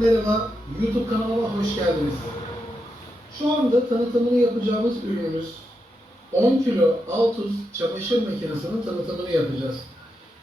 Merhaba, YouTube kanalıma hoş geldiniz. Şu anda tanıtımını yapacağımız ürünümüz 10 kilo Altus çamaşır makinesinin tanıtımını yapacağız.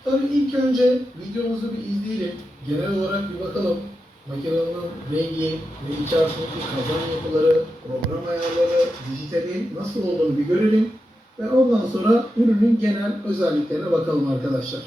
Tabii ilk önce videomuzu bir izleyelim. Genel olarak bir bakalım. Makinenin rengi ve içerisindeki kazan yapıları, program ayarları, dijitali nasıl olduğunu bir görelim. Ve ondan sonra ürünün genel özelliklerine bakalım arkadaşlar.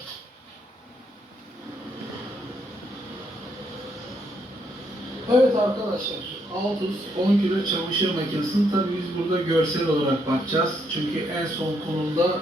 Evet arkadaşlar, Altus 10 kilo çamaşır makinesini tabii biz burada görsel olarak bakacağız. Çünkü en son konumda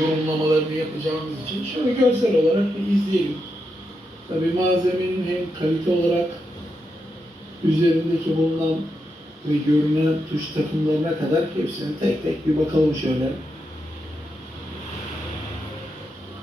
yorumlamalarını yapacağımız için şöyle görsel olarak bir izleyelim. Tabii malzemenin hem kalite olarak üzerindeki bulunan ve görünen tuş takımlarına kadar hepsine tek tek bir bakalım şöyle.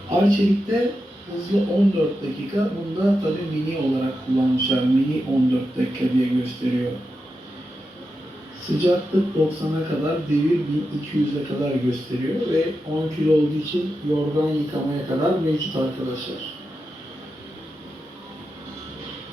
Arçelik'te hızlı 14 dakika. Bunda tabi mini olarak kullanmışlar. Mini 14 dakika diye gösteriyor. Sıcaklık 90'a kadar, devir 1200'e kadar gösteriyor ve 10 kilo olduğu için yorgan yıkamaya kadar mevcut arkadaşlar.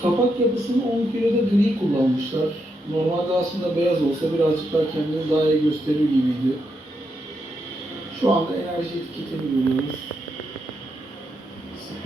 Kapak yapısını 10 kiloda gri kullanmışlar. Normalde aslında beyaz olsa birazcık daha kendini daha iyi gösterir gibiydi. Şu anda enerji etiketini görüyoruz.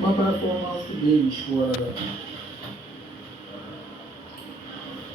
Sıkma performansı değilmiş bu arada.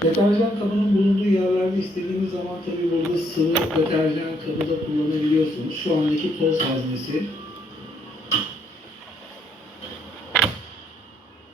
Deterjan kabının bulunduğu yerlerde istediğiniz zaman tabi burada sıvı deterjan kabı da kullanabiliyorsunuz. Şu andaki toz haznesi.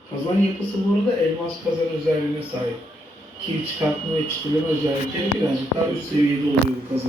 Kazan yapısı bu arada elmas kazan özelliğine sahip. Kir çıkartma ve çitileme özellikleri birazcık daha üst seviyede oluyor bu kazan.